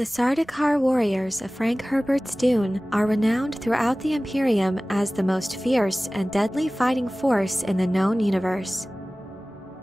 The Sardaukar warriors of Frank Herbert's Dune are renowned throughout the Imperium as the most fierce and deadly fighting force in the known universe.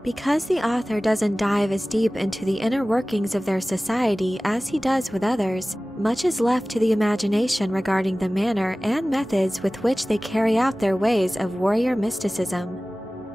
Because the author doesn't dive as deep into the inner workings of their society as he does with others, much is left to the imagination regarding the manner and methods with which they carry out their ways of warrior mysticism.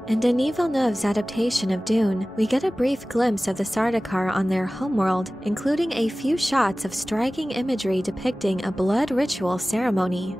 In Denis Villeneuve's adaptation of Dune, we get a brief glimpse of the Sardaukar on their homeworld, including a few shots of striking imagery depicting a blood ritual ceremony.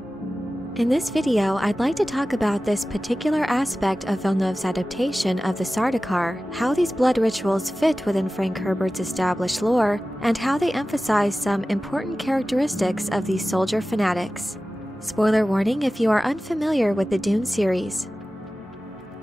In this video, I'd like to talk about this particular aspect of Villeneuve's adaptation of the Sardaukar, how these blood rituals fit within Frank Herbert's established lore, and how they emphasize some important characteristics of these soldier fanatics. Spoiler warning if you are unfamiliar with the Dune series.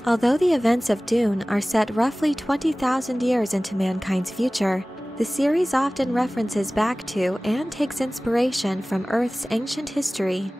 Although the events of Dune are set roughly 20,000 years into mankind's future, the series often references back to and takes inspiration from Earth's ancient history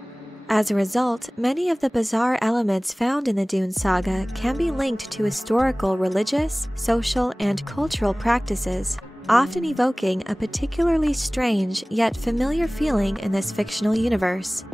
as a result, many of the bizarre elements found in the Dune saga can be linked to historical religious, social, and cultural practices, often evoking a particularly strange yet familiar feeling in this fictional universe.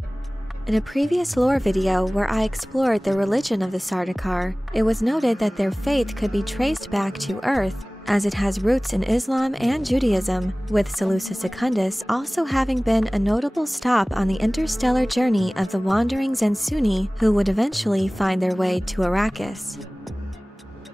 In a previous lore video where I explored the religion of the Sardaukar, it was noted that their faith could be traced back to Earth as it has roots in Islam and Judaism, with Salusa Secundus also having been a notable stop on the interstellar journey of the wandering Zensunni who would eventually find their way to Arrakis.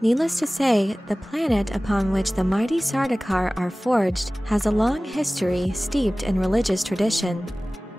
Needless to say, the planet upon which the mighty Sardaukar are forged has a long history steeped in religious tradition,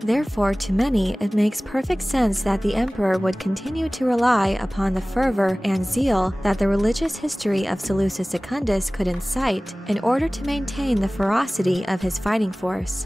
Therefore, to many, it makes perfect sense that the emperor would continue to rely upon the fervor and zeal that the religious history of Salusa Secundus could incite in order to maintain the ferocity of his fighting force.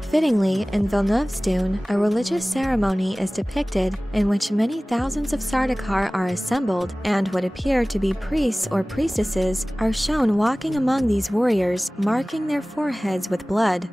Fittingly, in Villeneuve's Dune, a religious ceremony is depicted in which many thousands of Sardaukar are assembled, and what appear to be priests or priestesses are shown walking among these warriors, marking their foreheads with blood.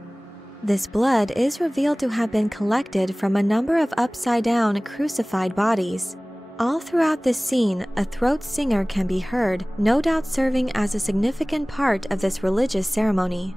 This blood is revealed to have been collected from a number of upside down crucified bodies. All throughout this scene, a throat singer can be heard, no doubt serving as a significant part of this religious ceremony.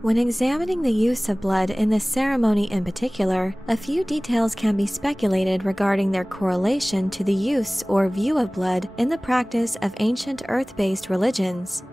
When examining the use of blood in this ceremony in particular, a few details can be speculated regarding their correlation to the use or view of blood in the practice of ancient earth based religions.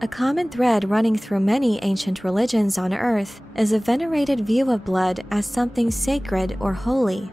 A common thread running through many ancient religions on Earth is a venerated view of blood as something sacred or holy.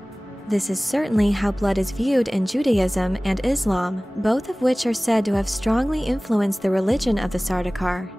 This is certainly how blood is viewed in Judaism and Islam, both of which are said to have strongly influenced the religion of the Sardaukar.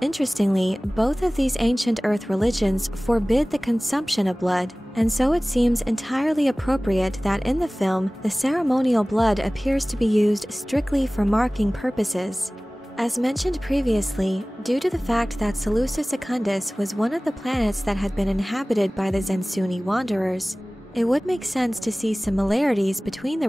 Interestingly, both of these ancient earth religions forbid the consumption of blood, and so it seems entirely appropriate that in the film, the ceremonial blood appears to be used strictly for marking purposes. As mentioned previously, due to the fact that Salusa Secundus was one of the planets that had been inhabited by the Zensunni wanderers, it would make sense to see similarities between the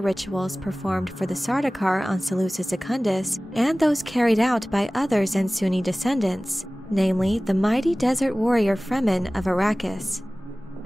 rituals performed for the Sardaukar on Salusa Secundus and those carried out by other Zensunni descendants, namely the mighty desert warrior Fremen of Arrakis.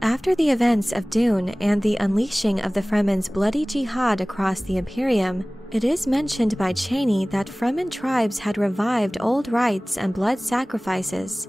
After the events of Dune and the unleashing of the Fremen's bloody jihad across the Imperium, it is mentioned by Chani that Fremen tribes had revived old rites and blood sacrifices.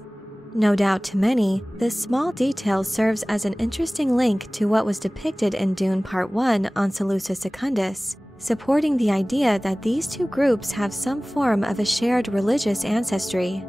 No doubt to many, this small detail serves as an interesting link to what was depicted in Dune Part 1 on Salusa Secundus, supporting the idea that these two groups have some form of a shared religious ancestry.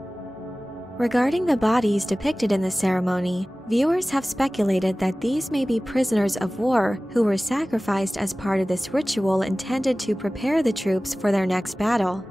Regarding the bodies depicted in the ceremony, viewers have speculated that these may be prisoners of war who were sacrificed as part of this ritual intended to prepare the troops for their next battle.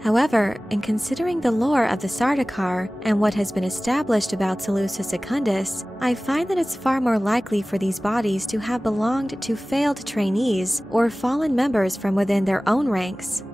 However, in considering the lore of the Sardaukar and what has been established about Salusa Secundus, I find that it's far more likely for these bodies to have belonged to failed trainees or fallen members from within their own ranks.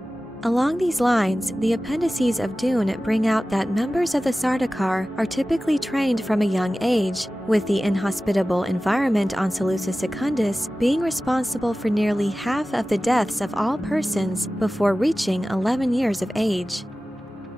Along these lines, the appendices of Dune bring out that members of the Sardaukar are typically trained from a young age, with the inhospitable environment on Salusa Secundus being responsible for nearly half of the deaths of all persons before reaching 11 years of age.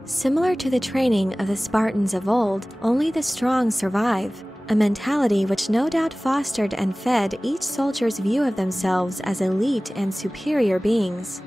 Similar to the training of the Spartans of old, only the strong survive, a mentality which no doubt fostered and fed each soldier's view of themselves as elite and superior beings.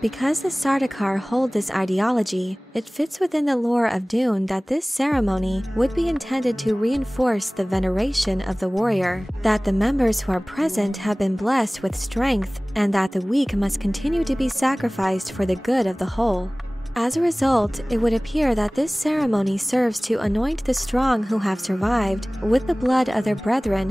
Because the Sardaukar hold this ideology, it fits within the lore of Dune that this ceremony would be intended to reinforce the veneration of the warrior, that the members who are present have been blessed with strength, and that the weak must continue to be sacrificed for the good of the whole. As a result, it would appear that this ceremony serves to anoint the strong who have survived with the blood of their brethren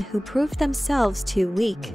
who proved themselves too weak.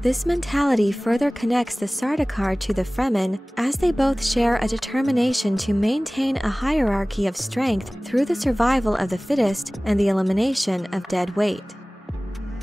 This mentality further connects the Sardaukar to the Fremen, as they both share a determination to maintain a hierarchy of strength through the survival of the fittest and the elimination of dead weight.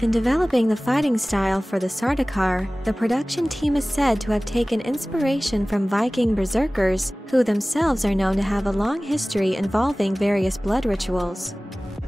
In developing the fighting style for the Sardaukar, the production team is said to have taken inspiration from Viking berserkers, who themselves are known to have a long history involving various blood rituals.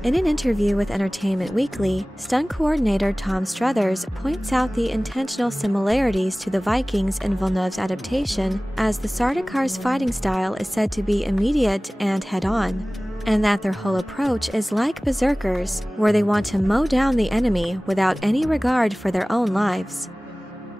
In an interview with Entertainment Weekly, stunt coordinator Tom Struthers points out the intentional similarities to the Vikings in Villeneuve's adaptation, as the Sardaukar's fighting style is said to be immediate and head on, and that their whole approach is like Berserkers, where they want to mow down the enemy without any regard for their own lives.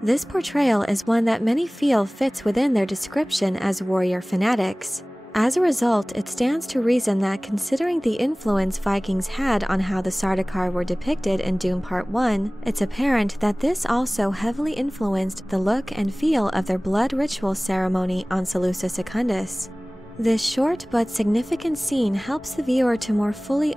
This portrayal is one that many feel fits within their description as warrior fanatics. As a result, it stands to reason that considering the influence Vikings had on how the Sardaukar were depicted in Dune Part 1, it's apparent that this also heavily influenced the look and feel of their blood ritual ceremony on Salusa Secundus. This short but significant scene helps the viewer to more fully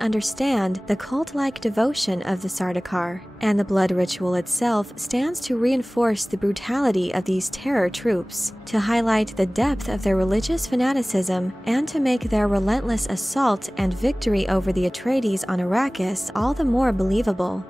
understand the cult-like devotion of the Sardaukar, and the blood ritual itself stands to reinforce the brutality of these terror troops, to highlight the depth of their religious fanaticism, and to make their relentless assault and victory over the Atreides on Arrakis all the more believable.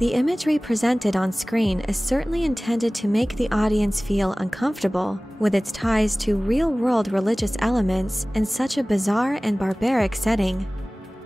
The imagery presented on screen is certainly intended to make the audience feel uncomfortable, with its ties to real world religious elements in such a bizarre and barbaric setting.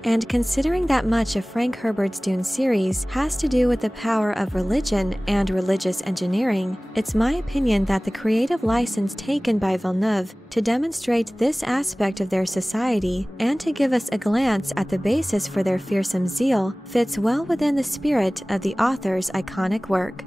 And considering that much of Frank Herbert's Dune series has to do with the power of religion and religious engineering, it's my opinion that the creative license taken by Villeneuve to demonstrate this aspect of their society and to give us a glance at the basis for their fearsome zeal fits well within the spirit of the author's iconic work.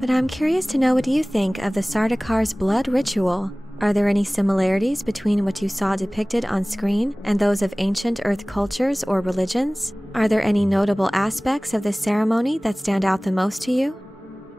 But I'm curious to know what you think of the Sardaukar's blood ritual are there any similarities between what you saw depicted on screen and those of ancient Earth cultures or religions? Are there any notable aspects of this ceremony that stand out the most to you?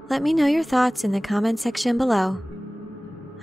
Let me know your thoughts in the comment section below.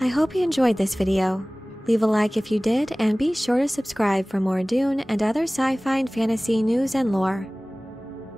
I hope you enjoyed this video. Leave a like if you did, and be sure to subscribe for more Dune and other sci-fi and fantasy news and lore.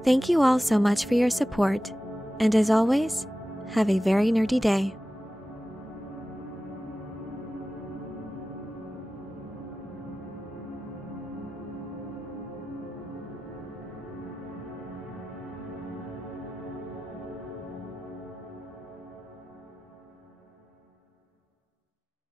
Thank you all so much for your support, and as always, have a very nerdy day.